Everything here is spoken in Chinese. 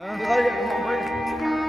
嗯，大，你好，